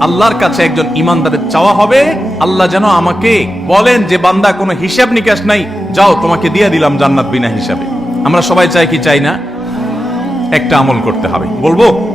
আল্লাহর কাছে একজন ইমানদারের চাওয়া হবে। আল্লাহ যেন আমাকে বলেন যে, বান্দা, কোনো হিসাব নিকাশ নাই। যাও, তোমাকে দিয়ে দিলাম জান্নাত বিনা হিসাবে। আমরা সবাই চাই কি চাই না? একটা আমল করতে হবে। বলব?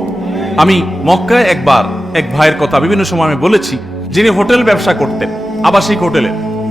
আমি মক্কায় একবার এক ভাইয়ের কথা বিভিন্ন সময় আমি বলেছি, যিনি হোটেল ব্যবসা করতেন, আবাসিক হোটেলে।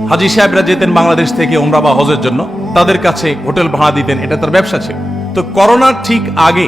হাজি সাহেবরা যেতেন বাংলাদেশ থেকে ওমরা বা হজের জন্য। তাদের কাছে হোটেল ভাড়া দিতেন, এটা তার ব্যবসা ছিল। তো করোনার ঠিক আগে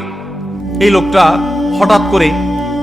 এই লোকটা হঠাৎ করে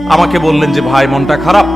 আমাকে বললেন যে, ভাই, মনটা খারাপ।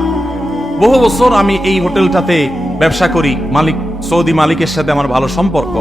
বহু বছর আমি এই হোটেলটাতে ব্যবসা করি। মালিক, সৌদি মালিকের সাথে আমার ভালো সম্পর্ক।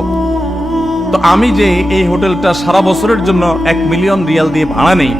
তো আমি যে এই হোটেলটা সারা বছরের জন্য এক মিলিয়ন রিয়াল দিয়ে ভাড়া নেই,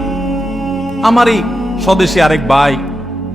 আমার এই স্বদেশী আরেক ভাই,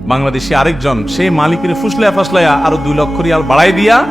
বাংলাদেশি আরেকজন, সে মালিকের ফুসলায়া ফাসলায়া আরও দুই লক্ষ রিয়াল বাড়াই দিয়া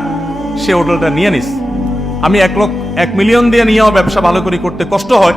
সে হোটেলটা নিয়ে নিস। আমি এক লক্ষ, এক মিলিয়ন দিয়ে নিয়েও ব্যবসা ভালো করে করতে কষ্ট হয়।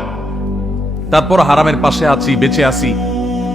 তারপর হারামের পাশে আছি, বেঁচে আছি।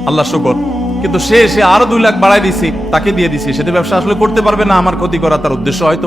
আল্লাহ শুকর। কিন্তু সে সে আরও দুই লাখ বাড়াই দিছে, তাকে দিয়ে দিছে। সেটা ব্যবসা আসলে করতে পারবে না, আমার ক্ষতি করা তার উদ্দেশ্য হয়তো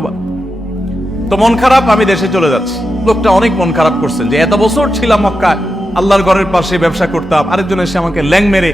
তো মন খারাপ, আমি দেশে চলে যাচ্ছি। লোকটা অনেক মন খারাপ করছেন যে, এত বছর ছিলাম মক্কা আল্লাহর ঘরের পাশে ব্যবসা করতাম, আরেকজন এসে আমাকে ল্যাং মেরে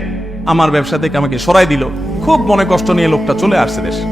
আমার ব্যবসা থেকে আমাকে সরাই দিল। খুব মনে কষ্ট নিয়ে লোকটা চলে আসছে দেশে,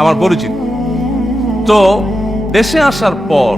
আমার পরিচিত। তো দেশে আসার পর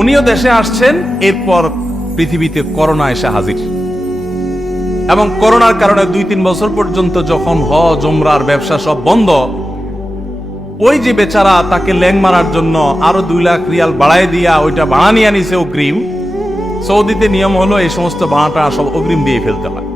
উনিও দেশে আসছেন, এরপর পৃথিবীতে করোনা এসে হাজির। এবং করোনার কারণে দুই, তিন বছর পর্যন্ত যখন হজ ওমরার ব্যবসা সব বন্ধ, ওই যে বেচারা তাকে ল্যাং মারার জন্য আরও দুই লাখ রিয়াল বাড়াই দিয়া ওইটা ভাড়া নিয়ে নিছে অগ্রিম। সৌদিতে নিয়ম হলো এই সমস্ত ভাড়াটা সব অগ্রিম দিয়ে ফেলতে হয়।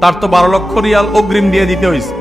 তার তো বারো লক্ষ রিয়াল অগ্রিম দিয়ে দিতে হয়েছে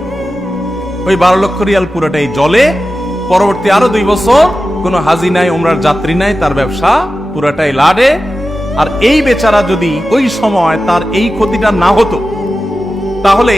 ওই বারো লক্ষ রিয়াল পুরোটাই জলে। পরবর্তী আরও দুই বছর কোনো হাজি নাই ওমরার যাত্রী নাই, তার ব্যবসা পুরোটাই লাডে আর এই বেচারা যদি ওই সময় তার এই ক্ষতিটা না হতো তাহলে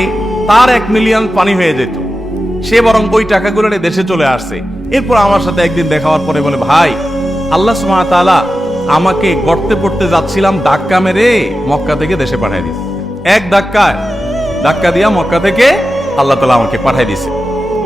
তার এক মিলিয়ন পানি হয়ে যেত। সে বরং ওই টাকাগুলো দেশে চলে আসছে। এরপর আমার সাথে একদিন দেখা হওয়ার পরে বলে, ভাই, আল্লাহ তাআলা আমাকে গর্তে পড়তে যাচ্ছিলাম ধাক্কা মেরে মক্কা থেকে দেশে পাঠিয়ে দিছে। এক ধাক্কায় ধাক্কা দিয়া মক্কা থেকে আল্লাহ তাআলা আমাকে পাঠিয়ে দিছে।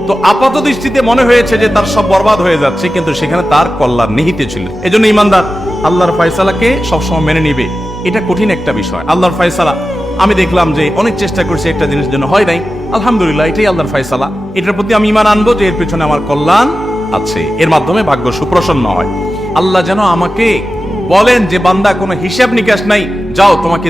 তো আপাত দৃষ্টিতে মনে হয়েছে যে তার সব বরবাদ হয়ে যাচ্ছে, কিন্তু সেখানে তার কল্যাণ নিহিত ছিল। এজন্য ইমানদার, আল্লাহর ফয়সালাকে সবসময় মেনে নিবে। এটা কঠিন একটা বিষয়। আল্লাহর ফয়সালা আমি দেখলাম যে অনেক চেষ্টা করছি একটা জিনিস জন্য হয় নাই। আলহামদুলিল্লাহ, এটাই আল্লাহর ফয়সালা। এটার প্রতি আমি ইমান আনব যে এর পেছনে আমার কল্যাণ আছে। এর মাধ্যমে ভাগ্য সুপ্রসন্ন হয়। আল্লাহ যেন আমাকে বলেন যে, বান্দা, কোনো হিসাব নিকাশ নাই। যাও, তোমাকে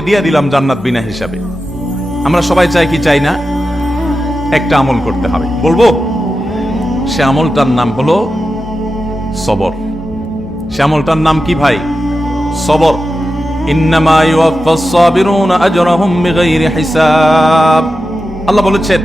দিয়ে দিলাম জান্নাত বিনা হিসাবে। আমরা সবাই চাই কি চাই না? একটা আমল করতে হবে। বলব? সে আমলটার নাম হলো সবর। সে আমলটার নাম কি ভাই? সবর। ইন্নামা ইউওয়াফাস সাবিরুনা আজরাহুম বিগাইরি হিসাব। আল্লাহ বলেছেন,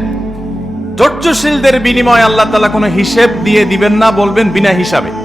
ধৈর্যশীলদের বিনিময়ে আল্লাহ তাআলা কোনো হিসেব দিয়ে দিবেন না, বলবেন বিনা হিসাবে।